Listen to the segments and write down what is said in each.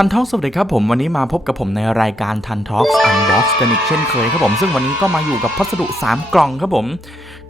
ทันท็อกสวัสดีครับผมวันนี้มาพบกับผมในรายการทันท็อกอันบ็อกซ์กันอีกเช่นเคยครับผม ซึ่งวันนี้ก็มาอยู่กับพัสดุ 3 กล่องครับผม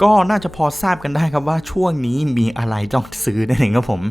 ก็น่าจะพอทราบกันได้ครับว่าช่วงนี้มีอะไรต้องซื้อนั่นเองครับผม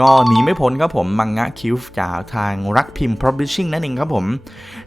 ก็หนีไม่พ้นครับผมมังงะคิวจากทางรักพิมพ์ Publishing นั่นเองครับผม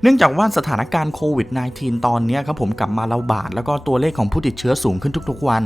เนื่องจากว่าสถานการณ์โควิด -19 ตอนนี้ครับผมกลับมาระบาดแล้วก็ตัวเลขของผู้ติดเชื้อสูงขึ้นทุกๆวัน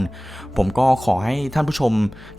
ผมก็ขอให้ท่านผู้ชม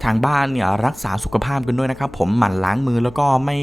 ทางบ้านเนี่ยรักษาสุขภาพกันด้วยนะครับผมหมั่นล้างมือแล้วก็ไม่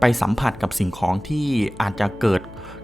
ไปสัมผัสกับสิ่งของที่อาจจะเกิด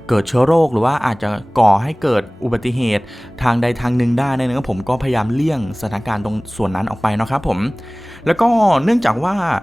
เกิดเชื้อโรคหรือว่าอาจจะก่อให้เกิดอุบัติเหตุทางใดทางหนึ่งได้นะครับผมก็พยายามเลี่ยงสถานการณ์ตรงส่วนนั้นออกไปนะครับผม แล้วก็เนื่องจากว่าอ่า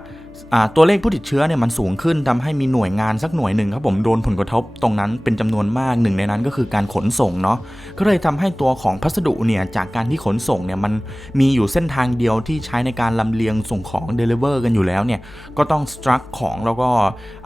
ตัวเลขผู้ติดเชื้อเนี่ยมันสูงขึ้นทำให้มีหน่วยงานสักหน่วยหนึ่งครับผมโดนผลกระทบตรงนั้นเป็นจำนวนมากหนึ่งในนั้นก็คือการขนส่งเนาะก็เลยทำให้ตัวของพัสดุเนี่ยจากการที่ขนส่งเนี่ยมันมีอยู่เส้นทางเดียวที่ใช้ในการลำเลียงส่งของ Deliver กันอยู่แล้วเนี่ยก็ต้องสตรัคของแล้วก็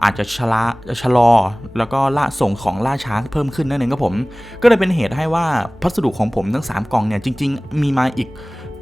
อาจจะชะลาชะลอ แล้วก็ล่าส่งของล่าช้าเพิ่มขึ้นนั่นเองครับผม ก็เลยเป็นเหตุให้ว่าพัสดุของผมทั้ง 3 กล่องเนี่ยจริง ๆ มีมาอีก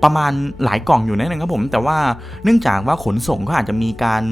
ประมาณหลายกล่องอยู่นั่นองครับผม แต่ว่าเนื่องจากว่าขนส่งก็อาจจะมีการ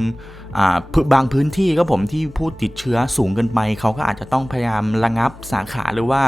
อ่าพื้นบางพื้นที่ครับผมที่ผู้ติดเชื้อสูงเกินไปเขาก็อาจจะต้องพยายามระงับสาขาหรือว่า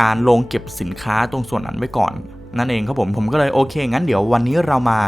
การลงเก็บสินค้าตรงส่วนนั้นไว้ก่อนนั่นเองครับผมผมก็เลยโอเคงั้นเดี๋ยววันนี้เรามา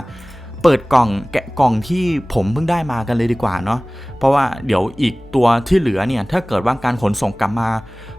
เปิดกล่องแกะกล่องที่ผมเพิ่งได้มากันเลยดีกว่าเนาะเพราะว่าเดี๋ยวอีกตัวที่เหลือเนี่ยถ้าเกิดว่าการขนส่งกลับมา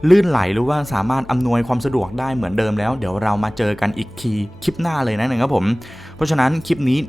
ลื่นไหลหรือว่าสามารถอำนวยความสะดวกได้เหมือนเดิมแล้ว เดี๋ยวเรามาเจอกันอีกทีคลิปหน้าเลยนะหนึ่งครับผม เพราะฉะนั้นคลิปนี้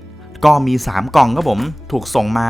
ก็มี 3 กล่องครับผมถูกส่งมา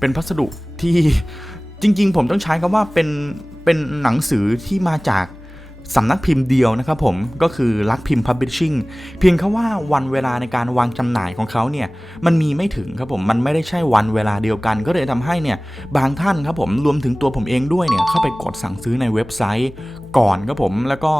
เป็นพัสดุที่จริง ๆ ผมต้องใช้คำว่าเป็นเป็นหนังสือที่มาจาก สำนักพิมพ์เดียวนะครับผมก็คือลักพิมพ์พับบิชชิ่งเพียงแค่ว่าวันเวลาในการวางจำหน่ายของเขาเนี่ยมันมีไม่ถึงครับผมมันไม่ได้ใช่วันเวลาเดียวกัน ก็เลยทำให้เนี่ยบางท่านครับผมรวมถึงตัวผมเองด้วยเนี่ยเข้าไปกดสั่งซื้อในเว็บไซต์ก่อนครับผมแล้วก็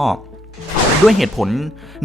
ด้วยเหตุผล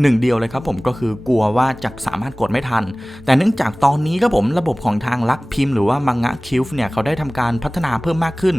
หนึ่งเดียวเลยครับผมก็คือกลัวว่าจะสามารถกดไม่ทัน แต่เนื่องจากตอนนี้ครับผมระบบของทางลักพิมพ์หรือว่ามังงะคิวฟเนี่ยเขาได้ทำการพัฒนาเพิ่มมากขึ้น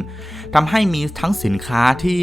ทำให้มีทั้งสินค้าที่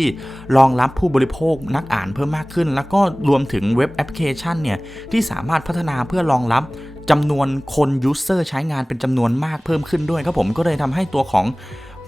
รองรับผู้บริโภคนักอ่านเพิ่มมากขึ้น แล้วก็รวมถึงเว็บแอปพลิเคชันเนี่ยที่สามารถพัฒนาเพื่อรองรับจำนวนคนยูเซอร์ใช้งานเป็นจำนวนมากเพิ่มขึ้นด้วยครับผมก็เลยทำให้ตัวของ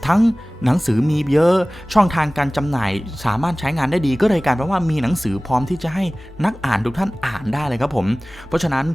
ทั้งหนังสือมีเยอะช่องทางการจำหน่ายสามารถใช้งานได้ดีก็เลยกลายเป็นว่ามีหนังสือพร้อมที่จะให้นักอ่านทุกท่านอ่านได้เลยครับผม เพราะฉะนั้น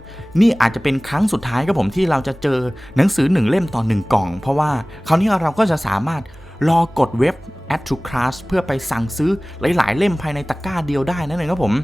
นี่อาจจะเป็นครั้งสุดท้ายครับผมที่เราจะเจอหนังสือหนึ่งเล่มต่อหนึ่งกล่อง เพราะว่าคราวนี้เราก็จะสามารถรอกดเว็บ add to class เพื่อไปสั่งซื้อหลาย ๆ เล่มภายในตะกร้าเดียวได้นั่นเองครับผม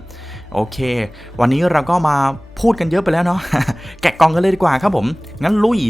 โอเค วันนี้เราก็มาพูดกันเยอะไปแล้วเนาะแกะกล่องกันเลยดีกว่าครับผม งั้นลุย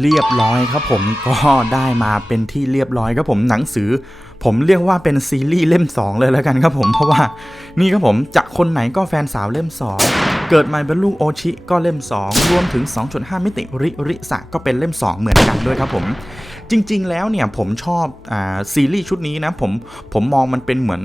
เรียบร้อยครับผมก็ได้มาเป็นที่เรียบร้อยครับผมหนังสือ ผมเรียกว่าเป็นซีรีส์เล่ม 2 เลยแล้วกันครับผมเพราะว่านี่ครับผมจากคนไหนก็แฟนสาวเล่ม 2 เกิดมาเป็นลูกโอชิก็เล่ม 2 รวมถึง 2.5 มิติริริสะก็เป็นเล่ม 2 เหมือนกันด้วยครับผมจริง ๆ แล้วเนี่ยผมชอบอ่าซีรีส์ชุดนี้นะผมผมมองมันเป็นเหมือน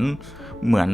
เหมือน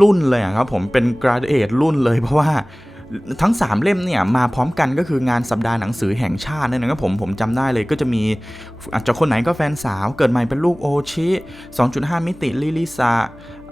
รุ่นเลยครับผมเป็น graduate รุ่นเลยเพราะว่า ทั้ง 3 เล่มเนี่ยมาพร้อมกันก็คืองานสัปดาห์หนังสือแห่งชาตินั่นนะครับผมผมจำได้เลยก็จะมีอาจจะคนไหนก็แฟนสาวเกิดใหม่เป็นลูกโอชิ 2.5 มิติลิลิซา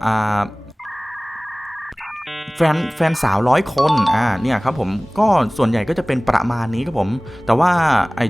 อ่าแฟนแฟนสาวร้อยคน อ่า เนี่ยครับผม ก็ส่วนใหญ่ก็จะเป็นประมาณนี้ครับผม แต่ว่าไอ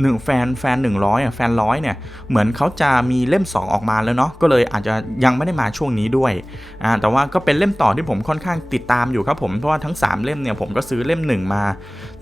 หนึ่งแฟนแฟนหนึ่งร้อยอะแฟนร้อยเนี่ยเหมือนเขาจะมีเล่ม 2 ออกมาแล้วเนาะก็เลยอาจจะยังไม่ได้มาช่วงนี้ด้วยอ่าแต่ว่าก็เป็นเล่มต่อที่ผมค่อนข้างติดตามอยู่ครับผมเพราะว่าทั้ง 3 เล่มเนี่ยผมก็ซื้อเล่ม 1 มา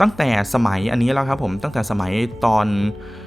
ตั้งแต่สมัยอันนี้แล้วครับผมตั้งแต่สมัยตอน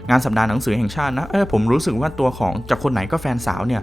งานสัปดาห์หนังสือแห่งชาตินะเออผมรู้สึกว่าตัวของจากคนไหนก็แฟนสาวเนี่ย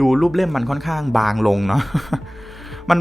ดูรูปเล่มมันค่อนข้างบางลงเนาะมัน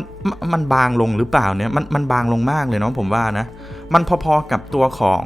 มันบางลงหรือเปล่าเนี่ยมันมันบางลงมากเลยเนาะผมว่านะ มันพอๆกับตัวของ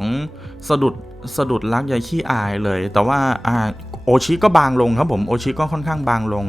สะดุด สะดุดรักยายขี้อายเลย แต่ว่าอ่าโอชิก็บางลงครับผมโอชิก็ค่อนข้างบางลง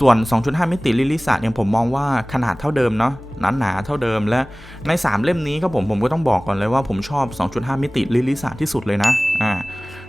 ส่วน 2.5 มิติลิลิสะเนี่ยผมมองว่าขนาดเท่าเดิมเนาะหนาหนาเท่าเดิมและใน 3 เล่มนี้ครับผมผมก็ต้องบอกก่อนเลยว่าผมชอบ 2.5 มิติลิลิสะที่สุดเลยนะอ่า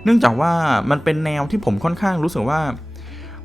เนื่องจากว่ามันเป็นแนวที่ผมค่อนข้างรู้สึกว่า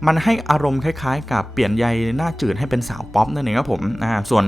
มันให้อารมณ์คล้ายๆ กับเปลี่ยนใยหน้าจืดให้เป็นสาวป๊อปนั่นเองครับผมอ่าส่วน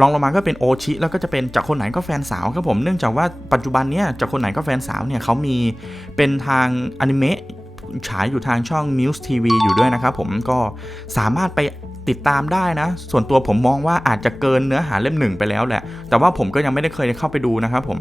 รองลงมาก็เป็นโอชิแล้วก็จะเป็นจากคนไหนก็แฟนสาวครับผมเนื่องจากว่าปัจจุบันเนี้ยจากคนไหนก็แฟนสาวเนี่ยเขามีเป็นทางอนิเมะฉายอยู่ทางช่อง Muse TV อยู่ด้วยนะครับผมก็สามารถไป ติดตามได้นะ ส่วนตัวผมมองว่าอาจจะเกินเนื้อหาเล่มหนึ่งไปแล้วแหละ แต่ว่าผมก็ยังไม่ได้เคยเข้าไปดูนะครับผม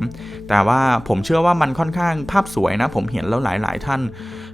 แต่ว่าผมเชื่อว่ามันค่อนข้างภาพสวยนะ ผมเห็นแล้วหลาย ๆ ท่าน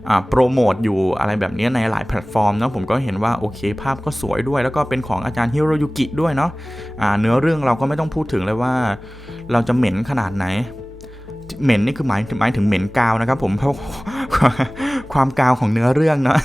อ่าโปรโมทอยู่อะไรแบบนี้ในหลายแพลตฟอร์มนะผมก็เห็นว่าโอเคภาพก็สวยด้วย แล้วก็เป็นของอาจารย์ฮิโรยุกิด้วยเนาะอ่าเนื้อเรื่องเราก็ไม่ต้องพูดถึงเลยว่า เราจะเหม็นขนาดไหน เหม็นนี่คือหมายหมายถึงเหม็นกาวนะครับผมเพราะความกาวของเนื้อเรื่องเนาะ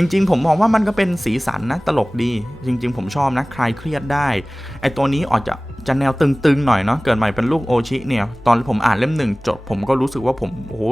จริงๆผมมองว่ามันก็เป็นสีสันนะตลกดี จริง ๆ ผมชอบนะคลายเครียดได้ไอตัวนี้ออกจะจะแนวตึงๆหน่อยเนาะเกิดใหม่เป็นลูกโอชิเนี่ยตอนผมอ่านเล่มหนึ่งจบผมก็รู้สึกว่าผมโอ้โห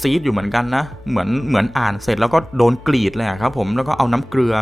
ซีดอยู่เหมือนกันนะ เหมือนเหมือนอ่านเสร็จแล้วก็โดนกรีดเลยครับผมแล้วก็เอาน้ำเกลือ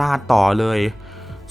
ลาดต่อเลย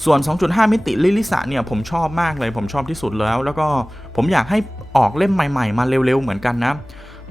ส่วน 2.5 มิติลิลิสะเนี่ยผมชอบมากเลยผมชอบที่สุดแล้ว แล้วก็ผมอยากให้ออกเล่มใหม่ ๆ มาเร็วๆเหมือนกันนะ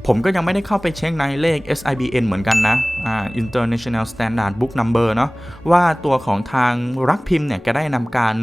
ผมก็ยังไม่ได้เข้าไปเช็คในเลข SIBN เหมือนกันนะอ่า International Standard Book Number เนาะว่าตัวของทางรักพิมพ์เนี่ยแกได้นำการ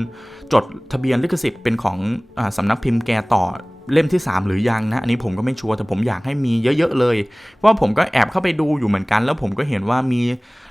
จดทะเบียนลิขสิทธิ์เป็นของอสำนักพิมพ์แกต่อเล่มที่ 3 หรือยังนะ อันนี้ผมก็ไม่ชัวร์แต่ผมอยากให้มีเยอะๆเลยเพราผมก็แอบเข้าไปดูอยู่เหมือนกัน แล้วผมก็เห็นว่ามี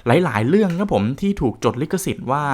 หลายๆ เรื่องครับผมที่ถูกจดลิขสิทธิ์ว่า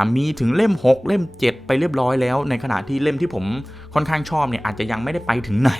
ามีถึงเล่ม 6 เล่ม 7 ไปเรียบร้อยแล้ว ในขณะที่เล่มที่ผมค่อนข้างชอบเนี่ยอาจจะยังไม่ได้ไปถึงไหน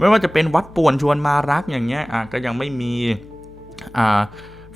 ไม่ว่าจะเป็นวัดป่วนชวนมารักอย่างเงี้ยอะก็ยังไม่มีอ่า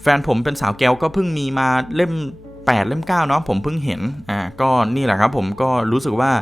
แฟนผมเป็นสาวแก้วก็เพิ่งมีมาเล่ม 8 เล่ม 9 เนาะผมเพิ่งเห็นอ่าก็นี่แหละครับผมก็รู้สึกว่า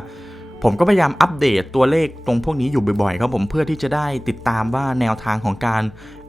ผมก็พยายามอัปเดตตัวเลขตรงพวกนี้อยู่บ่อยๆครับผมเพื่อที่จะได้ติดตามว่าแนวทางของการ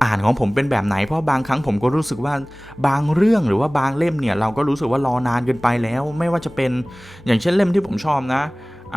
อ่านของผมเป็นแบบไหนเพราะบางครั้งผมก็รู้สึกว่าบางเรื่องหรือว่าบางเล่มเนี่ยเราก็รู้สึกว่ารอนานเกินไปแล้ว ไม่ว่าจะเป็นอย่างเช่นเล่มที่ผมชอบนะ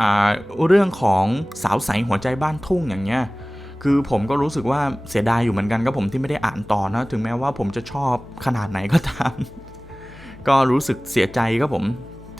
อ่าเรื่องของสาวใสหัวใจบ้านทุ่งอย่างเงี้ย คือผมก็รู้สึกว่าเสียดายอยู่เหมือนกันกับผมที่ไม่ได้อ่านต่อนะถึงแม้ว่าผมจะชอบขนาดไหนก็ตาม ก็รู้สึกเสียใจครับผม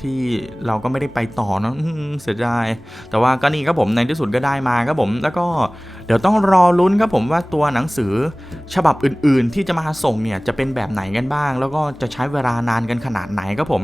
ที่เราก็ไม่ได้ไปต่อนะเสียดายแต่ว่าก็นี่ครับผมในที่สุดก็ได้มาครับผม แล้วก็เดี๋ยวต้องรอลุ้นครับผมว่าตัวหนังสือฉบับอื่น ๆ ที่จะมาส่งเนี่ยจะเป็นแบบไหนกันบ้าง แล้วก็จะใช้เวลานานกันขนาดไหนครับผม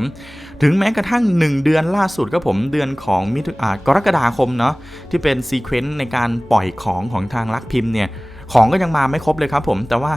ถึงแม้กระทั่ง 1 เดือนล่าสุดครับผมเดือนของมิถุอ่ากรกฎาคมเนาะที่เป็นซีเควนต์ในการปล่อยของของทางลักพิมพ์เนี่ยของก็ยังมาไม่ครบเลยครับผมแต่ว่า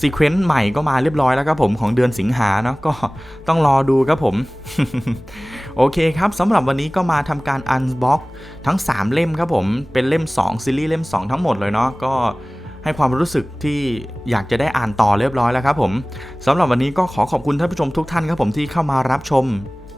ซีเควนต์ใหม่ก็มาเรียบร้อยแล้วครับผมของเดือนสิงหาเนาะก็ต้องรอดูครับผม โอเคครับสำหรับวันนี้ก็มาทำการอันบ็อกทั้ง 3 เล่มครับผม เป็นเล่ม 2 ซีรีส์เล่ม 2 ทั้งหมดเลยเนาะก็ให้ความรู้สึกที่อยากจะได้อ่านต่อเรียบร้อยแล้วครับผมสำหรับวันนี้ก็ขอขอบคุณท่านผู้ชมทุกท่านครับผมที่เข้ามารับชม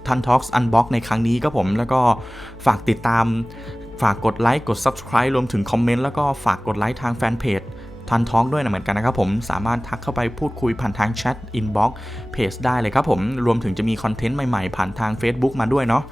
ทันท็อกส์อันบ็อกในครั้งนี้ครับผม แล้วก็ฝากติดตามฝากกดไลค์กด Subscribe รวมถึงคอมเมนต์แล้วก็ฝากกดไลค์ทางแฟนเพจ ทันท้องด้วยนะเหมือนกันนะครับผมสามารถทักเข้าไปพูดคุยผ่านทางแชทอินบ็อกซ์เพจได้เลยครับผมรวมถึงจะมีคอนเทนต์ใหม่ๆ ผ่านทาง Facebook มาด้วยเนาะ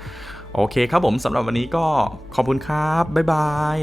โอเคครับผมสำหรับวันนี้ก็ขอบคุณครับ บ๊ายบาย